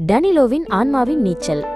டனிலோவின் ஆன்மாவின் நீச்சல்.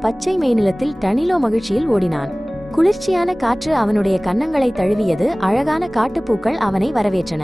பச்சை மேநிலத்தில் டனிலோ மகிழ்ச்சியில் ஓடினான். குளிர்ச்சியான காற்று அவனுடைய கன்னங்களை தழுவியது அழகான காட்டுப்பூக்கள் அவனை வரவேற்றன.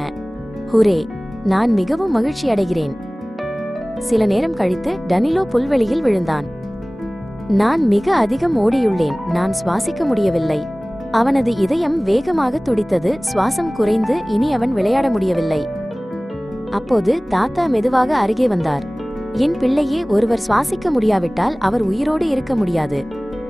ஹுரே நான் மிகவும் மகிழ்ச்சி அடைகிறேன். சில நேரம் கழித்து டனிலோ புல்வெளியில் விழுந்தான். நான் மிக அதிகம் ஓடியுள்ளேன். நான் சுவாசிக்க முடியவில்லை. அவனது இதயம் வேகமாக துடித்தது சுவாசம் குறைந்து இனி அவன் விளையாட முடியவில்லை. அப்போது தாத்தா மெதுவாக அருகே வந்தார். என் பிள்ளையே ஒருவர் சுவாசிக்க முடியாவிட்டால் அவர் உயிரோடு இருக்க முடியாது.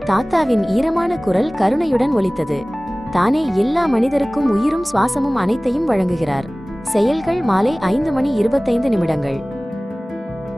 தாத்தாவின் ஈரமான குரல் கருணையுடன் ஒலித்தது. தானே எல்லா மனிதருக்கும் உயிரும் சுவாசமும் அனைத்தையும் வழங்குகிறார். செயல்கள் மாலை ஐந்து மணி இருபத்தைந்து நிமிடங்கள்.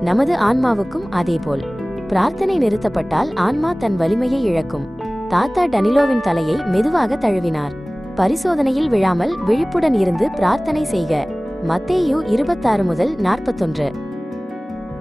நமது ஆன்மாவுக்கும் அதேபோல். பிரார்த்தனை நிறுத்தப்பட்டால் ஆன்மா தன் வலிமையை இழக்கும். தாத்தா டனிலோவின் தலையை மெதுவாக தழுவினார். பரிசோதனையில் விழாமல் விழிப்புடன் இருந்து பிரார்த்தனை செய்க. மத்தேயு இருபத்தாறு முதல் நாற்பத்தொன்று.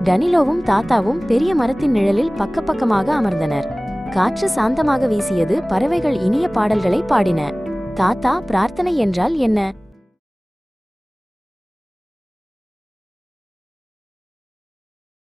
டனிலோவும் தாத்தாவும் பெரிய மரத்தின் நிழலில் பக்கப்பக்கமாக அமர்ந்தனர். காற்று சாந்தமாக வீசியது பறவைகள் இனிய பாடல்களை பாடின. தாத்தா பிரார்த்தனை என்றால் என்ன?